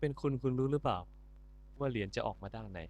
เป็นคุณคุณรู้หรือเปล่า ว่าเหรียญจะออกมาด้านไหน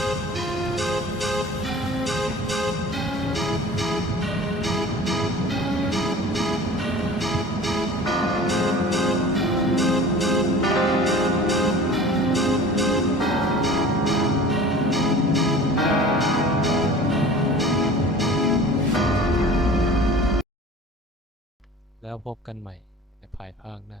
แล้วพบกันใหม่ในภายภาคหน้า